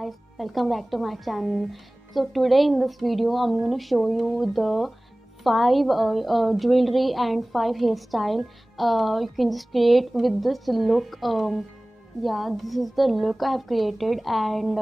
guys welcome back to my channel. So today in this video i'm going to show you the five uh, uh, jewelry and five hairstyle. Uh, you can just create with this look um, yeah this is the look i have created and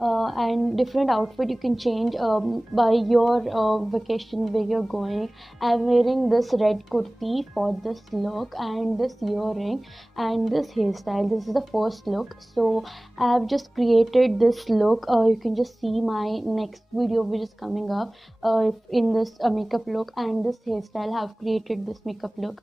uh, and different outfit you can change um, by your uh, vacation where you're going. I'm wearing this red kurti for this look and this earring and this hairstyle. This is the first look. So i have just created this look. Uh, you can just see my next video which is coming up uh, in this uh, makeup look and this hairstyle. I have created this makeup look.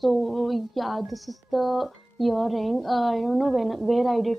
So yeah this is the earring. Uh, i don't know when where i did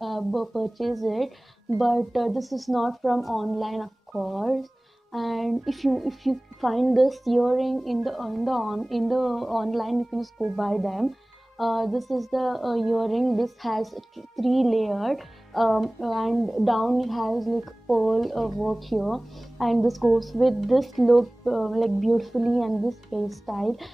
uh, purchase it but uh, this is not from online of course. And if you if you find this earring in the in the on in the online you can just go buy them. Uh, this is the uh, earring this has three layered um, and down it has like pearl uh, work here. And this goes with this look uh, like beautifully and this face hairstyle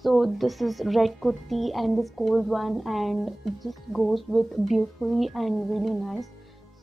so this is red kurti and this gold one. And just goes with beautifully and really nice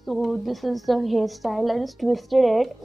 so this is the hairstyle. I just twisted it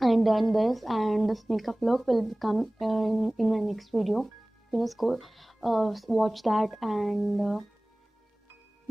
and done this and this makeup look will become uh, in, in my next video. You just go uh, watch that and uh,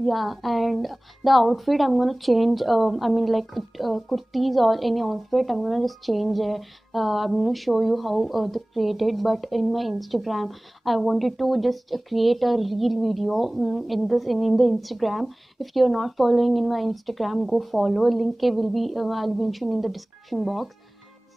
yeah and the outfit i'm gonna change um, i mean like uh, kurtis or any outfit i'm gonna just change it. Uh, i'm gonna show you how uh, the created but in my instagram i wanted to just create a real video um, in this in, in the instagram. If you're not following in my instagram go follow. Link will be uh, i'll mention in the description box.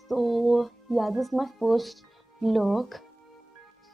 So yeah this is my first look.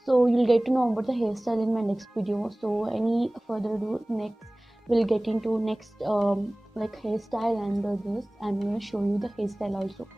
So you'll get to know about the hairstyle in my next video. So any further ado next we'll get into next um, like hairstyle and uh, this. I'm going to show you the hairstyle also.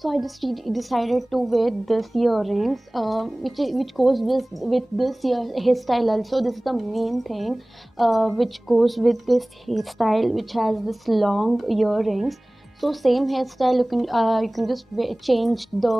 So i just decided to wear this earrings uh, which which goes with with this ear hairstyle also. This is the main thing uh, which goes with this hairstyle which has this long earrings. So same hairstyle you can uh, you can just change the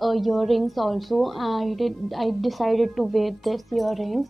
uh, earrings also. I did i decided to wear this earrings.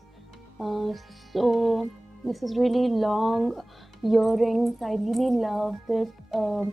Uh, so this is really long earrings. I really love this um,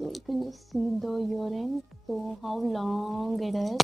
so you can just see the earrings. So how long it is.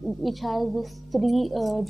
Which has this three uh,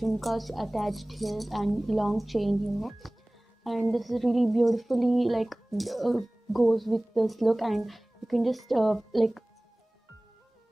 attached here and long chain here. And this is really beautifully like uh, goes with this look. And you can just uh, like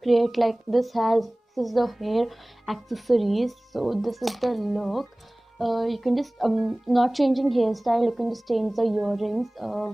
create like this has is the hair accessories so this is the look. Uh, you can just um not changing hairstyle you can just change the earrings uh,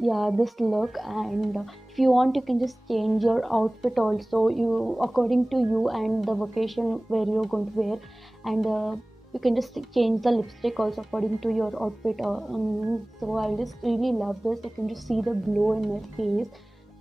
yeah this look. And uh, if you want you can just change your outfit also you according to you and the vacation where you're going to wear. And uh, you can just change the lipstick also according to your outfit um, so i just really love this. You can just see the glow in my face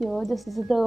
here. This is the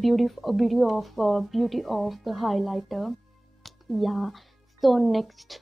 beauty beauty of uh, beauty of the highlighter. Yeah. So next.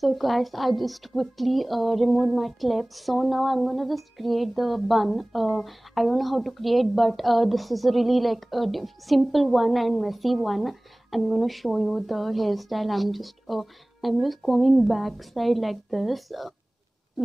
So guys i just quickly uh, removed my clips. So now i'm gonna just create the bun. Uh, i don't know how to create but uh, this is a really like a simple one and messy one. I'm gonna show you the hairstyle. I'm just uh, i'm just combing back side like this uh,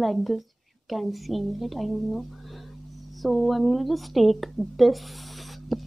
like this you can see it. I don't know so i'm gonna just take this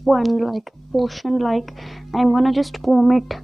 one like portion like i'm gonna just comb it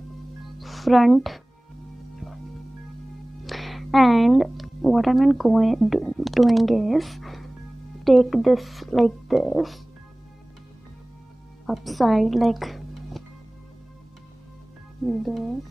front. And what i'm going doing is take this like this upside like this.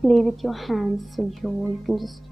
Play with your hands so you, you can just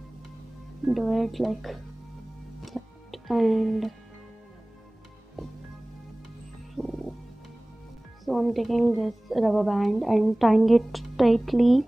do it like that and so so I'm taking this rubber band and tying it tightly.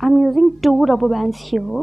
I'm using two rubber bands here.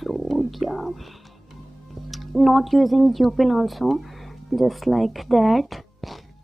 So yeah. Not using U-pin also just like that.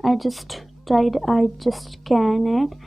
I just tried I just can it.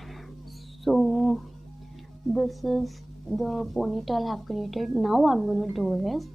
So this is the ponytail I have created now I'm gonna do is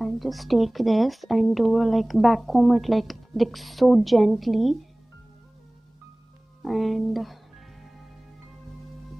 I'll just take this and do like back comb it like, like so gently. And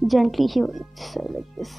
gently here like this.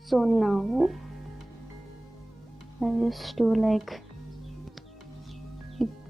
So now I just do like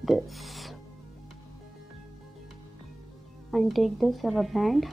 this and take this rubber band.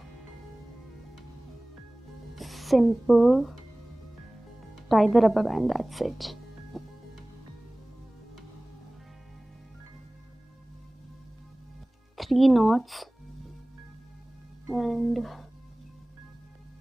Simple. Tie the rubber band that's it. Three knots. And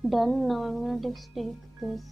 done. Now I'm gonna just take this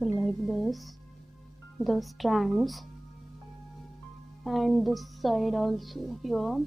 like this. The strands. And this side also here.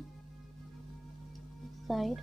Side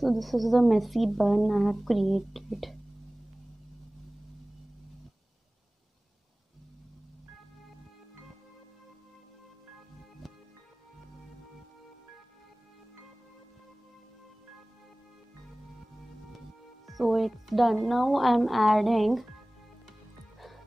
so this is the messy bun I have created. So it's done. Now I'm adding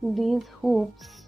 these hoops.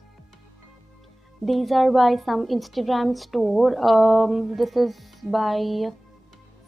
These are by some instagram store. Um, this is by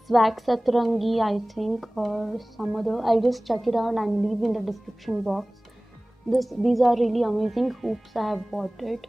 swag satrangi i think or some other. I'll just check it out and leave in the description box. This these are really amazing hoops i have bought it.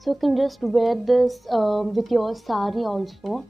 So you can just wear this uh, with your sari also.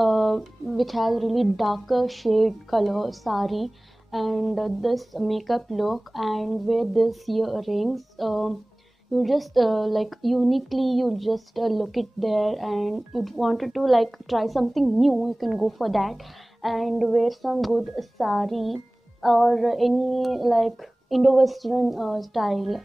Uh, which has really darker shade color sari and this makeup look and wear this earrings um, you just uh, like uniquely you just uh, look it there and you wanted to like try something new you can go for that and wear some good sari or any like indo-western uh, style.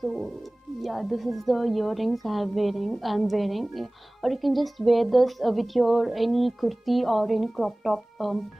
So yeah this is the earrings i have wearing i'm wearing. Or you can just wear this uh, with your any kurti or any crop top um,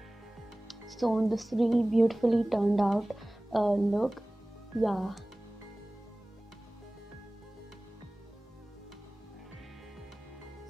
so this really beautifully turned out uh, look yeah.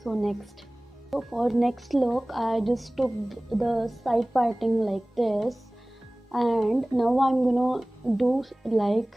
So next. So for next look i just took the side parting like this. And now i'm gonna do like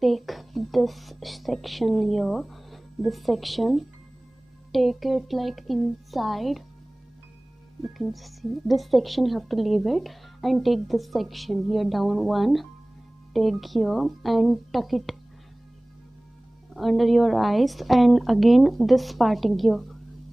take this section here. This section. Take it like inside you can see this section have to leave it and take this section here down one take here and tuck it under your eyes. And again this parting here.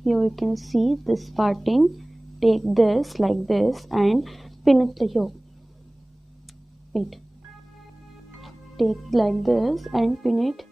Here you can see this parting. Take this like this and pin it here. Wait. Take like this and pin it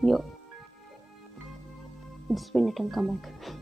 here. Just pin it and come back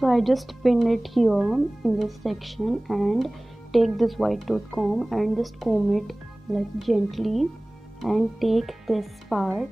so I just pin it here in this section and take this wide tooth comb and just comb it like gently and take this part.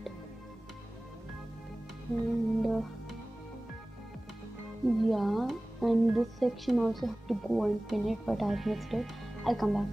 And uh, yeah and this section also have to go and pin it but I've missed it. I'll come back.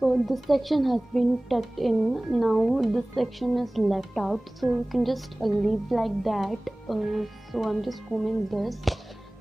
So this section has been tucked in. Now this section is left out. So you can just leave like that. Uh, so i'm just combing this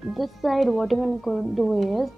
this side what i'm to do is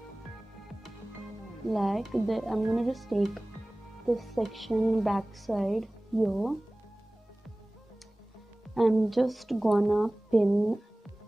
like the, i'm gonna just take this section back side here. I'm just gonna pin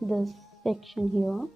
this section here.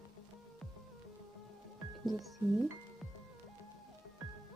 Just see?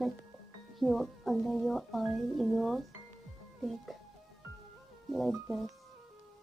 Like here under your eye ears take like this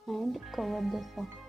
and cover this up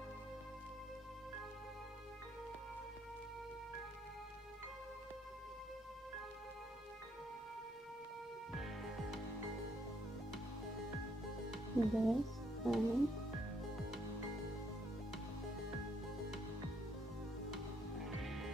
this and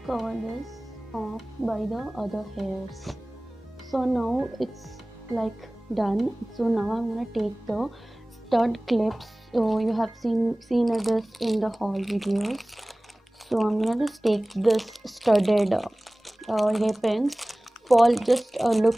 cover this off by the other hairs. So now it's like done. So now i'm gonna take the stud clips. So you have seen seen this in the haul videos. So i'm gonna just take this studded uh, hairpins. Fall just uh, look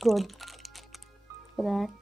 good. For that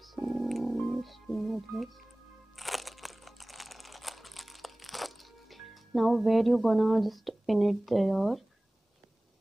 now where you gonna just pin it there?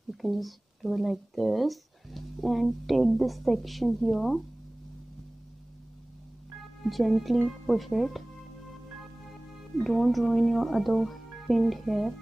You can just do it like this. And take this section here. Gently push it. Don't ruin your other pinned hair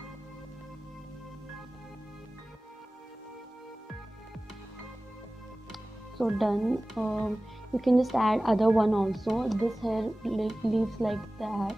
so done. Um, you can just add other one also. This hair leaves like that.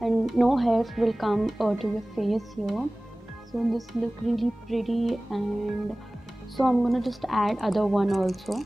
And no hairs will come uh, to your face here. So this look really pretty and so i'm gonna just add other one also.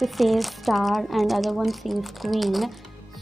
It says star and other one says queen.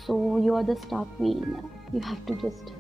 So you are the star queen. You have to just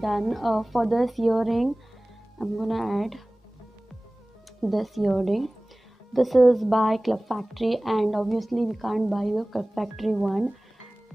done uh, for this earring i'm gonna add this earring. This is by club factory and obviously we can't buy the club factory one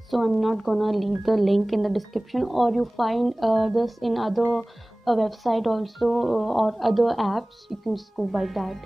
so i'm not gonna leave the link in the description or you find uh, this in other uh, website also uh, or other apps you can just go by that.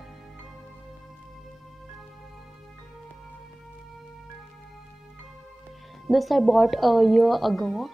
This i bought a year ago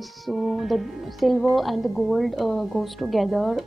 so the silver and the gold uh, goes together.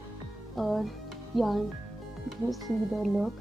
Uh, yeah you see the look.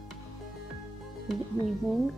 Amazing.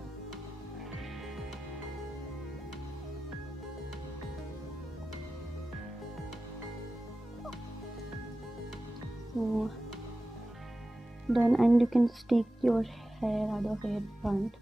So then and you can stick your hair other hair front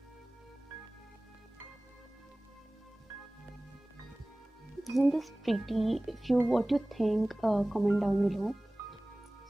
isn't this pretty? If you what you think uh, comment down below.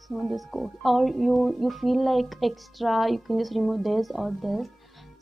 So this goes. Or you you feel like extra you can just remove this or this.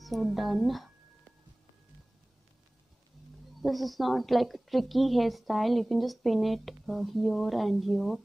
So done. This is not like tricky hairstyle. You can just pin it uh, here and here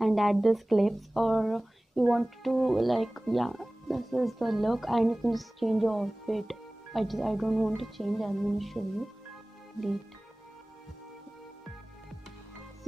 and add these clips. Or you want to like yeah this is the look and you can just change your outfit. I just i don't want to change. I'm going to show you. Wait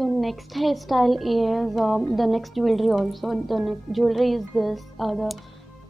so next hairstyle is um, the next jewelry also. The next jewelry is this other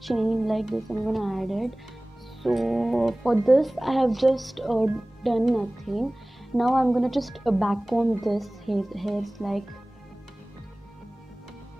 chain like this i'm gonna add it. So for this i have just uh, done nothing. Now i'm gonna just uh, back comb this hair hairs like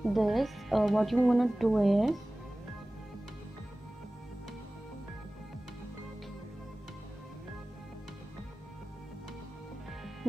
this. Uh, what you want to do is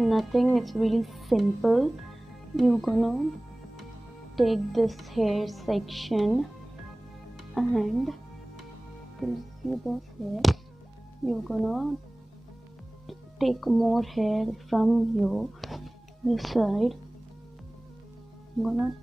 nothing it's really simple. You're gonna take this hair section and you see this hair. You're gonna take more hair from your this side. I'm gonna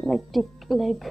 like take like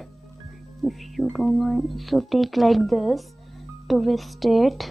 if you don't mind so take like this to twist it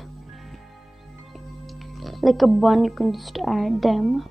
like a bun you can just add them.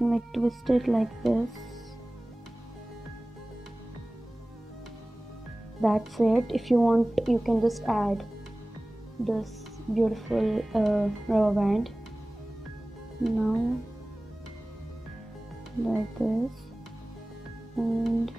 Like twist it like this. That's it. If you want you can just add this beautiful uh, rubber band. Now like this. And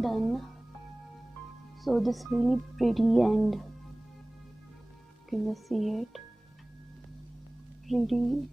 done so this really pretty and can you see it? Pretty.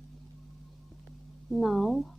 Now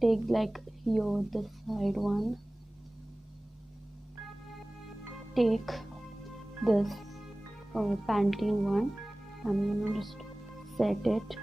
take like here the side one. Take this uh, one. I'm gonna just set it.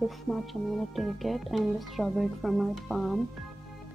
This much I'm gonna take it and just rub it from my palm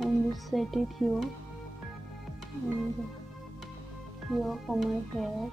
and just set it here. And here for my hair.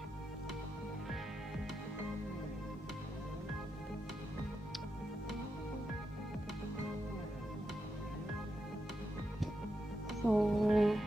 So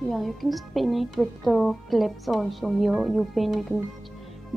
yeah you can just pin it with the clips also here. You pin you can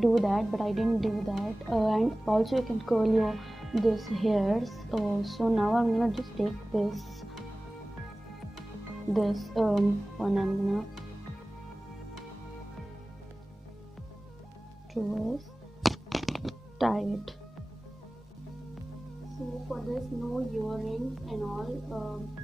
do that but i didn't do that. Uh, and also you can curl your this hairs uh, so now i'm gonna just take this this um one i'm gonna twist tie it. So for this no earrings and all um,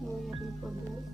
no earring for this.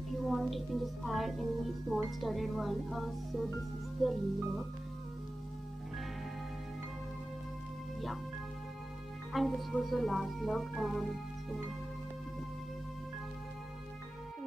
If you want you can just add any small studded one. Uh, so this is the look yeah. And this was the last look um so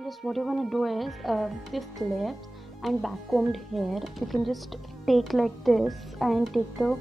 just what you're gonna do is uh, this clips and backcombed hair. You can just take like this and take the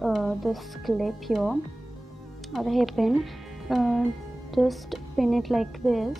uh, this clip here or a hairpin uh, just pin it like this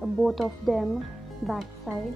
both of them back side.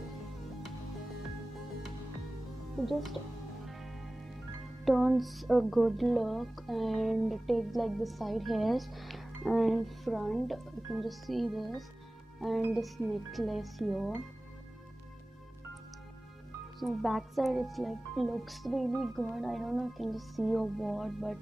It just turns a good look and take like the side hairs and front. You can just see this and this necklace here. So backside it's like looks really good. I don't know if you can just see your word but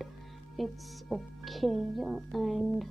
it's okay. And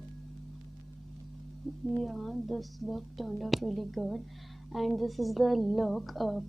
yeah this look turned out really good. And this is the look uh,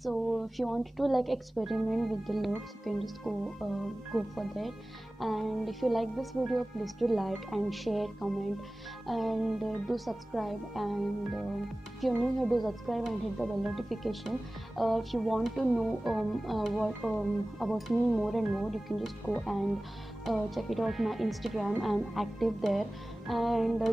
so if you want to like experiment with the looks you can just go uh, go for that. And if you like this video please do like and share comment and uh, do subscribe. And uh, if you're new here do subscribe and hit the bell notification. Uh, if you want to know um, uh, what um, about me more and more you can just go and Uh, check it out my instagram i'm active there. And uh,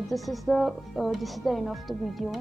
this is the uh, this is the end of the video.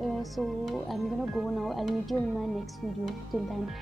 Uh, so i'm gonna go now. I'll meet you in my next video. Till then